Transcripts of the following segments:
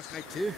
last night too.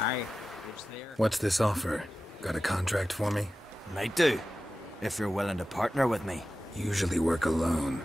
Aye. Lives there. What's this offer? Got a contract for me? Might do. If you're willing to partner with me. Usually work alone.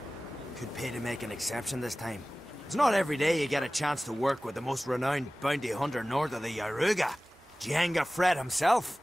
Could pay to make an exception this time. It's not every day you get a chance to work with the most renowned bounty hunter north of the Yaruga, Jenge Frett himself.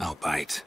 I'll bite.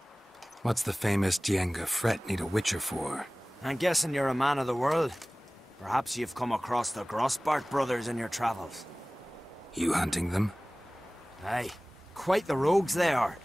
What's the famous Jenge Frett need a witcher for? I'm guessing you're a man of the world. Perhaps you've come across the Grossbart brothers in your travels. You hunting them? Aye, quite the rogues they are.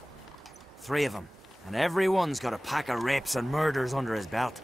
Three of them, and everyone's got a pack of rapes and murders under his belt.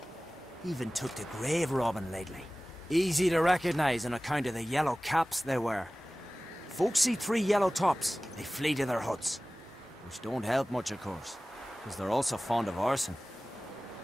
Even took to grave robbing lately. Easy to recognize on account of the yellow caps they wear. Folks see three yellow tops, they flee to their huts. Which don't help much, of course, because they're also fond of arson.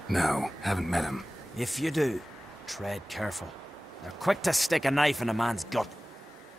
No, haven't met him. If you do, tread careful. They're quick to stick a knife in a man's gut.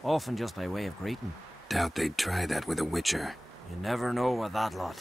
Often just by way of greeting. Doubt they'd try that with a witcher. You never know with that lot.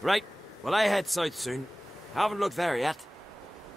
Right, well I head south soon. Haven't looked there yet.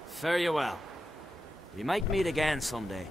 Fare you well. We might meet again someday.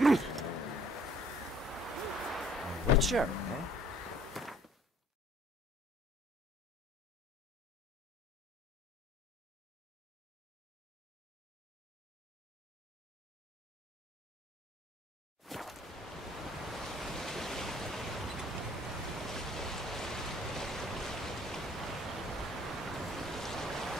A Witcher, eh?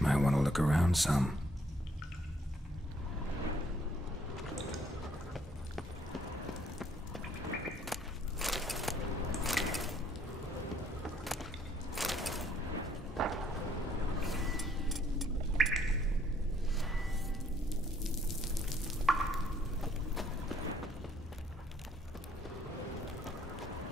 Might want to look around some.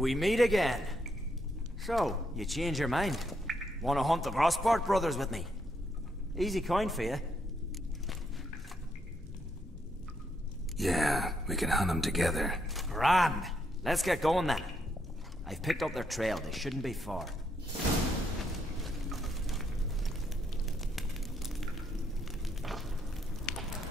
We meet again. So, you change your mind? Want to hunt the Grossbart brothers with me? Easy coin for you. Yeah, we can hunt them together. Grand. Let's get going then. I've picked up their trail. They shouldn't be far.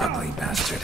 Ugly bastard.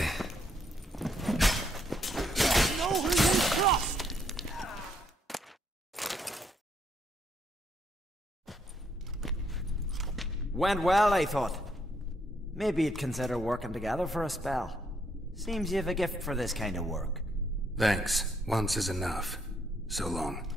Went well, I thought. Maybe you'd consider working together for a spell. Seems you have a gift for this kind of work. Thanks. Once is enough. So long.